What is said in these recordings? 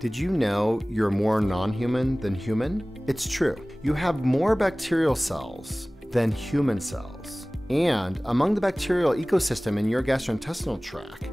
Did you know you're more non human than human? It's true. You have more bacterial cells than human cells. And among the bacterial ecosystem in your gastrointestinal tract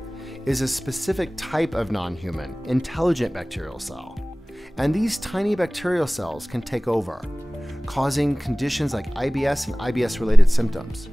is a specific type of non human, intelligent bacterial cell. And these tiny bacterial cells can take over, causing conditions like IBS and IBS related symptoms.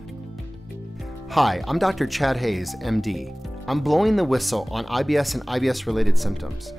Hi, I'm Dr. Chad Hayes, MD. I'm blowing the whistle on IBS and IBS related symptoms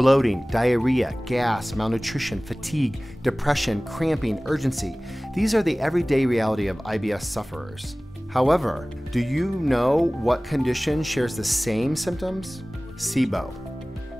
bloating, diarrhea, gas, malnutrition, fatigue, depression, cramping, urgency. These are the everyday reality of IBS sufferers. However, do you know what condition shares the same symptoms? SIBO.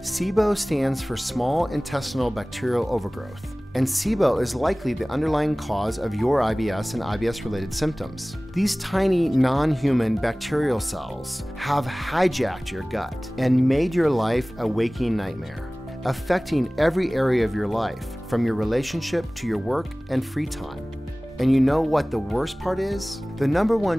SIBO stands for small intestinal bacterial overgrowth and SIBO is likely the underlying cause of your IBS and IBS related symptoms. These tiny non human bacterial cells have hijacked your gut and made your life a waking nightmare, affecting every area of your life, from your relationship to your work and free time. And you know what the worst part is? The number one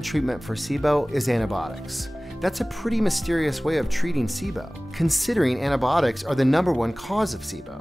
treatment for SIBO is antibiotics. That's a pretty mysterious way of treating SIBO, considering antibiotics are the number one cause of SIBO.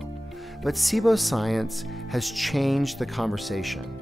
But SIBO science has changed the conversation.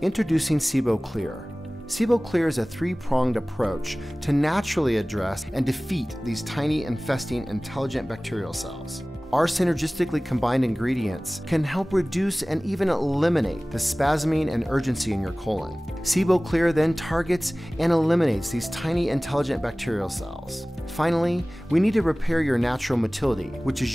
Introducing SIBO Clear. SIBO Clear is a three pronged approach to naturally address and defeat these tiny infesting intelligent bacterial cells. Our synergistically combined ingredients can help reduce and even eliminate the spasming and urgency in your colon. SIBO Clear then targets and eliminates these tiny intelligent bacterial cells. Finally, we need to repair your natural motility, which is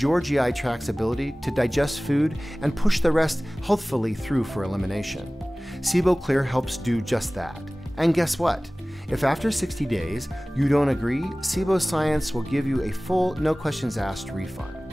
your GI tract's ability to digest food and push the rest healthfully through for elimination. SIBO Clear helps do just that. And guess what? If after 60 days you don't agree, SIBO Science will give you a full, no questions asked refund.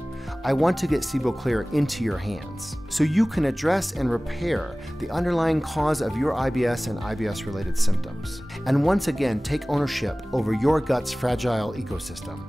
I want to get SIBO Clear into your hands so you can address and repair the underlying cause of your IBS and IBS related symptoms. And once again, take ownership over your gut's fragile ecosystem.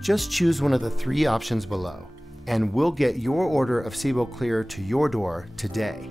Just choose one of the three options below, and we'll get your order of SIBO Clear to your door today.